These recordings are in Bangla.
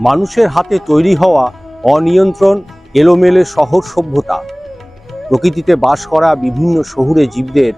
মানুষের হাতে তৈরি হওয়া অনিয়ন্ত্রণ, এলোমেলে শহর সভ্যতা। প্রকৃতিতে বাস করা বিভিন্ন শহুরে জীবদের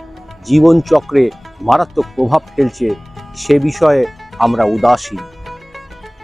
জীবনচক্রে মারাত্মক প্রভাব ফেলছে, সে বিষয়ে আমরা উদাসীন।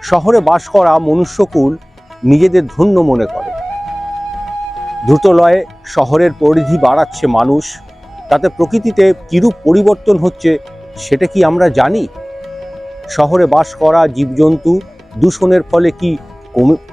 শহরে বাস করা মনুষ্যকুল নিজেদের ধন্য মনে করে। দ্রুতলয়ে শহরের পরিধি বাড়াচ্ছে মানুষ, তাতে প্রকৃতিতে কিরূপ পরিবর্তন হচ্ছে সেটা কি আমরা জানি? শহরে বাস করা জীবজন্তু দূষণের ফলে কি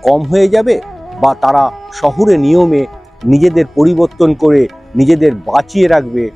কম- হয়ে যাবে? বা তারা শহুরে নিয়মে নিজেদের পরিবর্তন করে নিজেদের বাঁচিয়ে রাখবে,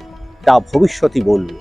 তা ভবিষ্যতই বলবে।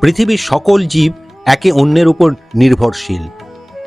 পৃথিবীর সকল জীব একে অন্যের উপর নির্ভরশীল।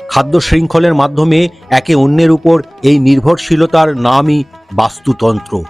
খাদ্য শৃঙ্খলের মাধ্যমে একে অন্যের উপর এই নির্ভরশীলতার নামই বাস্তুতন্ত্র।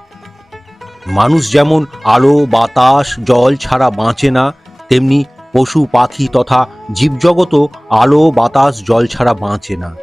মানুষ যেমন আলো, বাতাস, জল ছাড়া বাঁচে না, তেমনি পশু, পাখি তথা জীবজগতও আলো, বাতাস, জল ছাড়া বাঁচে না।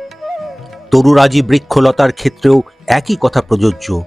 তরুরাজি বৃক্ষলতার ক্ষেত্রেও একই কথা প্রযোজ্য।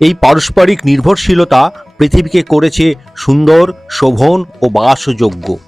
এই পারস্পরিক নির্ভরশীলতা পৃথিবীকে করেছে সুন্দর, শোভন ও বাসযোগ্য।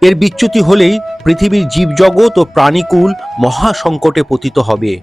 এর বিচ্যুতি হলেই পৃথিবীর জীবজগৎ ও প্রাণীকুল মহাসংকটে পতিত হবে।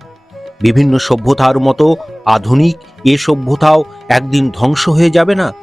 বিভিন্ন সভ্যতার মতো আধুনিক এ সভ্যতাও একদিন ধ্বংস হয়ে যাবে না?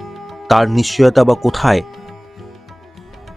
তার নিশ্চয়তা বা কোথায়?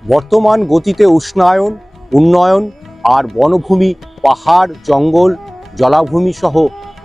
বর্তমান গতিতে উষ্ণায়ন, উন্নয়ন আর বনভূমি, পাহাড়, জঙ্গল, জলাভূমি সহ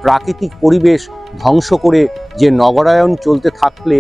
প্রাকৃতিক পরিবেশ ধ্বংস করে যে নগরায়ন চলতে থাকলে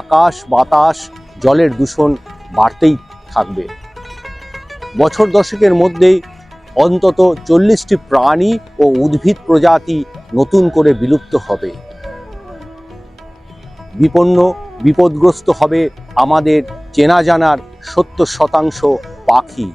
আকাশ, বাতাস, জলের দূষণ বাড়তেই থাকবে। বছর দশকের মধ্যেই অন্তত চল্লিশটি প্রাণী ও উদ্ভিদ প্রজাতি নতুন করে বিলুপ্ত হবে। বিপন্ন, বিপদগ্রস্ত হবে আমাদের চেনা জানার সত্তর শতাংশ পাখি।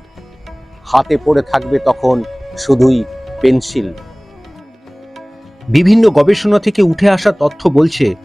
হাতে পড়ে থাকবে তখন শুধুই পেন্সিল। বিভিন্ন গবেষণা থেকে উঠে আসা তথ্য বলছে,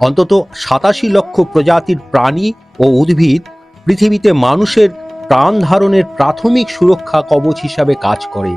অন্তত সাতাশি লক্ষ প্রজাতির প্রাণী ও উদ্ভিদ পৃথিবীতে মানুষের প্রাণ ধারণের প্রাথমিক সুরক্ষা কবচ হিসাবে কাজ করে।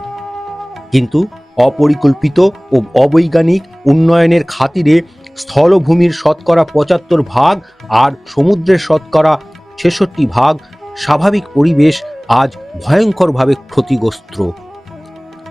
কিন্তু অপরিকল্পিত ও অবৈজ্ঞানিক উন্নয়নের খাতিরে স্থলভূমির শতকরা পঁচাত্তর ভাগ আর সমুদ্রের শতকরা ছেষট্টি ভাগ স্বাভাবিক পরিবেশ আজ ভয়ঙ্করভাবে ক্ষতিগ্রস্ত।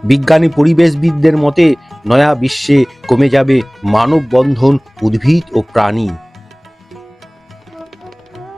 বিজ্ঞানী পরিবেশবিদদের মতে, নয়া বিশ্বে কমে যাবে মানববন্ধন উদ্ভিদ ও প্রাণী।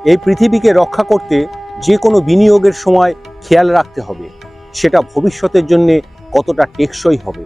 এই পৃথিবীকে রক্ষা করতে যে কোনো বিনিয়োগের সময় খেয়াল রাখতে হবে। সেটা ভবিষ্যতের জন্যে কতটা টেকসই হবে।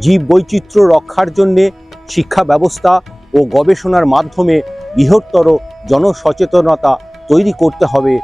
জীব বৈচিত্র্য রক্ষার জন্যে শিক্ষা ব্যবস্থা ও গবেষণার মাধ্যমে বৃহত্তর জনসচেতনতা তৈরি করতে হবে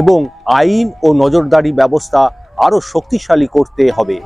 এবং আইন ও নজরদারি ব্যবস্থা আরও শক্তিশালী করতে হবে।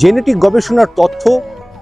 জেনেটিক গবেষণার তথ্য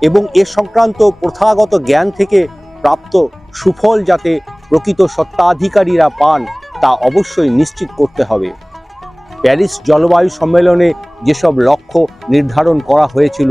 এবং এ সংক্রান্ত প্রথাগত জ্ঞান থেকে প্রাপ্ত সুফল যাতে প্রকৃত সত্ত্বাধিকারীরা পান, তা অবশ্যই নিশ্চিত করতে হবে। প্যারিস জলবায়ু সম্মেলনে যেসব লক্ষ্য নির্ধারণ করা হয়েছিল,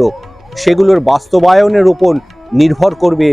সেগুলোর বাস্তবায়নের উপর নির্ভর করবে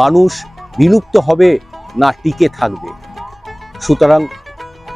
মানুষ বিলুপ্ত হবে না টিকে থাকবে। সুতরাং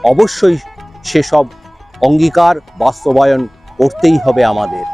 অবশ্যই সেসব অঙ্গীকার বাস্তবায়ন করতেই হবে আমাদের।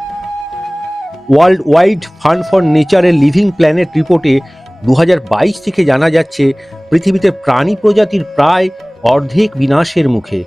ওয়ার্ল্ড ওয়াইড ফান্ড ফর নেচারের লিভিং প্ল্যানেট রিপোর্টে দু হাজার বাইশ থেকে জানা যাচ্ছে, পৃথিবীতে প্রাণী প্রজাতির প্রায় অর্ধেক বিনাশের মুখে।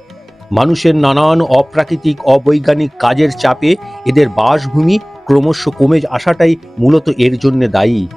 মানুষের নানান অপ্রাকৃতিক, অবৈজ্ঞানিক কাজের চাপে এদের বাসভূমি ক্রমশ কমে আসাটাই মূলত এর জন্য দায়ী।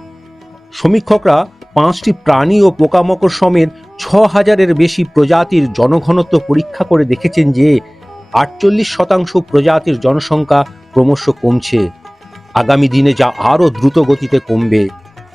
সমীক্ষকরা পাঁচটি প্রাণী ও পোকামাকড় সমেত ছ হাজারের বেশি প্রজাতির জনঘনত্ব পরীক্ষা করে দেখেছেন যে আটচল্লিশ শতাংশ প্রজাতির জনসংখ্যা ক্রমশ কমছে। আগামী দিনে যা আরও দ্রুত গতিতে কমবে।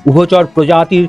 উভচর প্রজাতির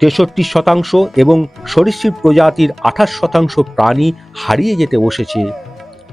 তেষট্টি শতাংশ এবং সরীসৃপ প্রজাতির আঠাশ শতাংশ প্রাণী হারিয়ে যেতে বসেছে।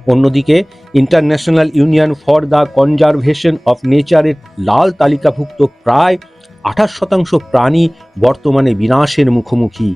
অন্যদিকে international union for the conservation of নেচারের লাল তালিকাভুক্ত প্রায় আঠাশ শতাংশ প্রাণী বর্তমানে বিনাশের মুখোমুখি।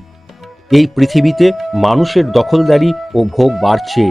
এই পৃথিবীতে মানুষের দখলদারি ও ভোগ বাড়ছে।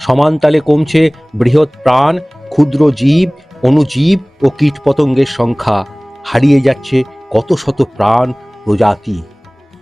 সমানতালে কমছে বৃহৎ প্রাণ, ক্ষুদ্র জীব অণুজীব ও কীটপতঙ্গের সংখ্যা। হারিয়ে যাচ্ছে কত শত প্রাণ প্রজাতি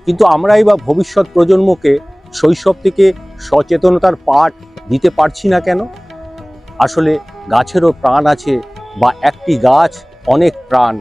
কিন্তু আমরাই বা ভবিষ্যৎ প্রজন্মকে শৈশব থেকে সচেতনতার পাঠ দিতে পারছি না কেন? আসলে গাছেরও প্রাণ আছে বা একটি গাছ অনেক প্রাণ।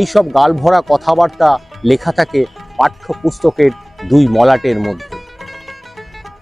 এইসব গালভরা কথাবার্তা লেখা থাকে পাঠ্যপুস্তকের দুই মলাটের মধ্যে,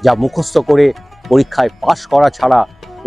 যা মুখস্থ করে পরীক্ষায় পাশ করা ছাড়া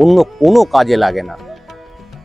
অন্য কোনো কাজে লাগে না।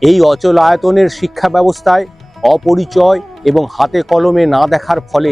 এই অচল আয়তনের শিক্ষা ব্যবস্থায় অপরিচয় এবং হাতে কলমে না দেখার ফলে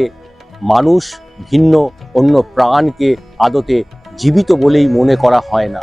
মানুষ ভিন্ন, অন্য প্রাণকে আদতে জীবিত বলেই মনে করা হয় না।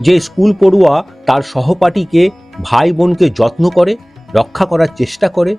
যে স্কুল পড়ুয়া তার সহপাঠীকে ভাই বোনকে যত্ন করে, রক্ষা করার চেষ্টা করে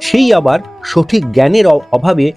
সেই আবার সঠিক জ্ঞানের অভাবে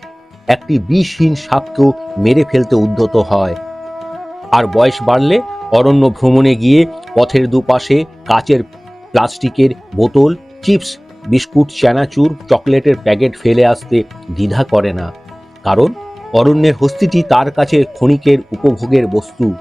একটি বিষহীন সাপকেও মেরে ফেলতে উদ্যত হয়। আর বয়স বাড়লে অরণ্য ভ্রমণে গিয়ে পথের দুপাশে কাচের প্লাস্টিকের বোতল, চিপস, বিস্কুট, চানাচুর, চকলেটের প্যাকেট ফেলে আসতে দ্বিধা করে না। কারণ অরণ্যের হস্তিটি তার কাছে ক্ষণিকের উপভোগের বস্তু।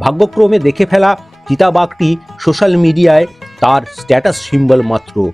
ভাগ্যক্রমে দেখে ফেলা চিতাবাঘটি সোশ্যাল মিডিয়ায় তার স্ট্যাটাস সিম্বল মাত্র।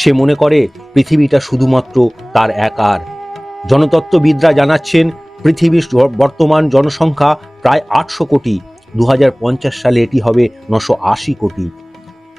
সে মনে করে পৃথিবীটা শুধুমাত্র তার একার জনতত্ত্ববিদরা জানাচ্ছেন, পৃথিবীর বর্তমান জনসংখ্যা প্রায় আটশো কোটি। দু হাজার পঞ্চাশ সালে এটি হবে নশো আশি কোটি।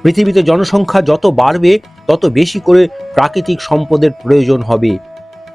পৃথিবীতে জনসংখ্যা যত বাড়বে, তত বেশি করে প্রাকৃতিক সম্পদের প্রয়োজন হবে।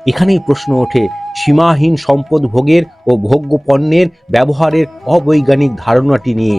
এখানেই প্রশ্ন ওঠে, সীমাহীন সম্পদ ভোগের ও ভোগ্য পণ্যের ব্যবহারের অবৈজ্ঞানিক ধারণাটি নিয়ে।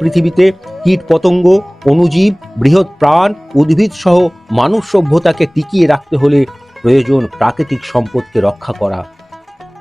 পৃথিবীতে কীট পতঙ্গ, অণুজীব, বৃহৎ প্রাণ, উদ্ভিদ সহ মানব সভ্যতাকে টিকিয়ে রাখতে হলে প্রয়োজন প্রাকৃতিক সম্পদকে রক্ষা করা।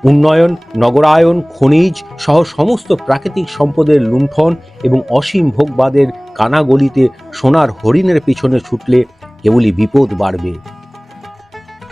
উন্নয়ন, নগরায়ন, খনিজ সহ সমস্ত প্রাকৃতিক সম্পদের লুণ্ঠন এবং অসীম ভোগবাদের কানাগলিতে সোনার হরিণের পিছনে ছুটলে কেবলই বিপদ বাড়বে।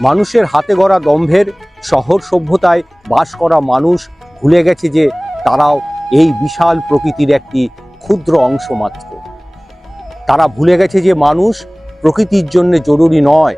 মানুষের হাতে গড়া দম্ভের শহর সভ্যতায় বাস করা মানুষ ভুলে গেছে যে তারাও এই বিশাল প্রকৃতির একটি ক্ষুদ্র অংশ মাত্র। তারা ভুলে গেছে যে মানুষ প্রকৃতির জন্য জরুরি নয়।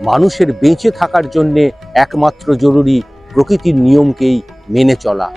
মানুষের বেঁচে থাকার জন্য একমাত্র জরুরি প্রকৃতির নিয়মকেই মেনে চলা।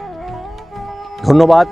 ধন্যবাদ।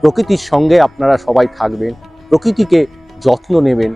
প্রকৃতির সঙ্গে আপনারা সবাই থাকবেন, প্রকৃতিকে যত্ন নেবেন,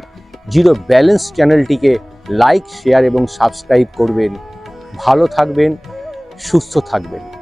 জিরো ব্যালেন্স চ্যানেলটিকে লাইক, শেয়ার এবং সাবস্ক্রাইব করবেন। ভালো থাকবেন, সুস্থ থাকবেন।